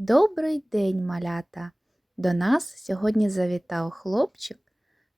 Добрий день, малята! До нас сьогодні завітав хлопчик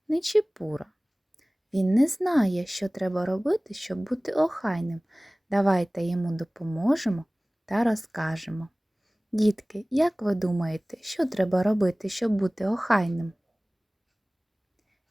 Нечіпура. Він не знає, що треба робити, щоб бути охайним. Давайте йому допоможемо та розкажемо. Дітки, як ви думаєте, що треба робити, щоб бути охайним?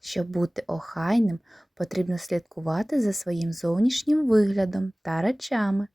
Щоб бути охайним, потрібно слідкувати за своїм зовнішнім виглядом та речами,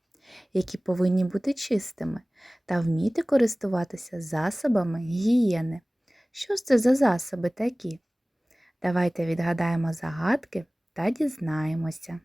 які повинні бути чистими, та вміти користуватися засобами гігієни. Що ж це за засоби такі? Давайте відгадаємо загадки та дізнаємося.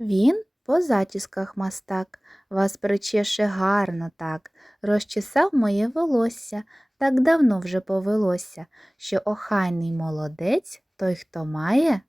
Він по зачісках мастак, вас причеше гарно так, розчесав моє волосся, так давно вже повелося, що охайний молодець той, хто має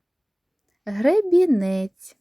гребінець.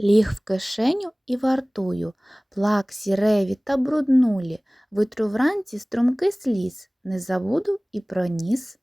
Ліг в кишеню і вартую, плак сіреві та бруднулі, витру вранці струмки сліз, не забуду і про ніс.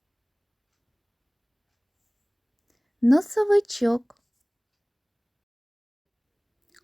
Носовичок.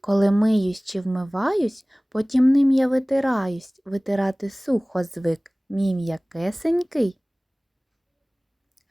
Коли миюсь чи вмиваюсь, потім ним я витираюсь, витирати сухо звик, мій м'якесенький.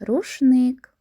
Рушник.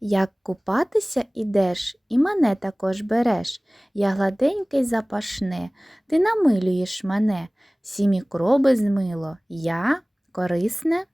Як купатися ідеш, і мене також береш. Я гладенький запашне, ти намилюєш мене, всі мікроби змило. Я корисне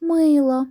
мило.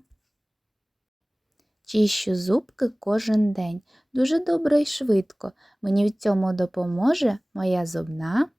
Чищу зубки кожен день. Дуже добре і швидко. Мені в цьому допоможе моя зубна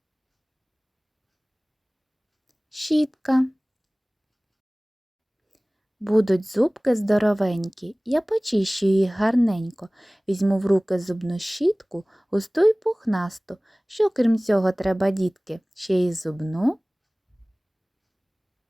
щітка. Будуть зубки здоровенькі, я почищу їх гарненько, візьму в руки зубну щітку, густу й пухнасту. Що крім цього треба, дітки, ще й зубну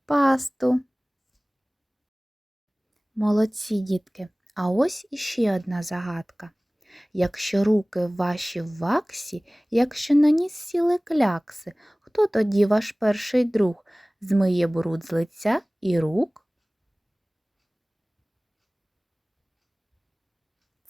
пасту. Молодці, дітки, а ось іще одна загадка. Якщо руки ваші в ваксі, якщо на ніс сіли клякси, хто тоді ваш перший друг змиє бруд з лиця і рук?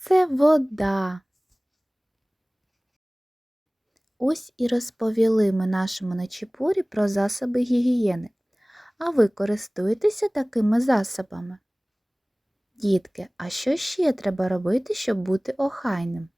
Це вода. Ось і розповіли ми нашому начіпурі про засоби гігієни. А ви користуєтеся такими засобами? Дітки, а що ще треба робити, щоб бути охайним?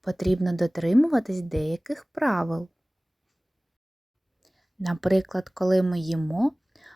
Потрібно дотримуватись деяких правил. Наприклад, коли ми їмо,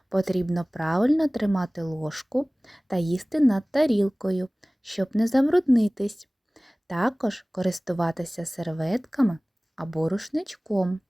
потрібно правильно тримати ложку та їсти над тарілкою, щоб не забруднитись. Також користуватися серветками або рушничком.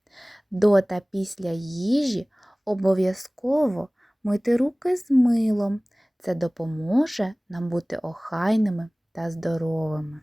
До та після їжі обов'язково мити руки з милом. Це допоможе нам бути охайними та здоровими.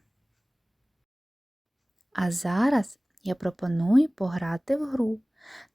А зараз я пропоную пограти в гру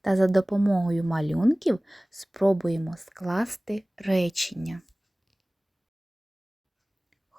та за допомогою малюнків спробуємо скласти речення.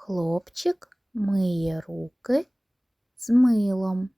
Хлопчик миє руки з милом.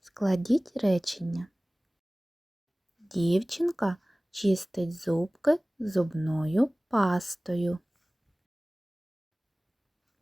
Складіть речення. Дівчинка чистить зубки зубною пастою.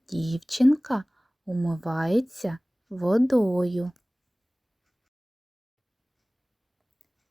Дівчинка умивається водою.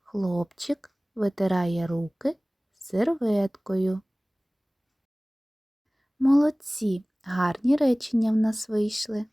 Хлопчик витирає руки серветкою. Молодці, гарні речення в нас вийшли.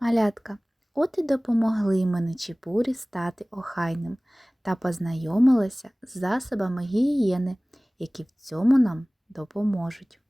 Малятка, от і допомогли мене Чіпурі стати охайним та познайомилися з засобами гігієни, які в цьому нам допоможуть.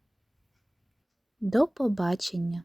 До побачення!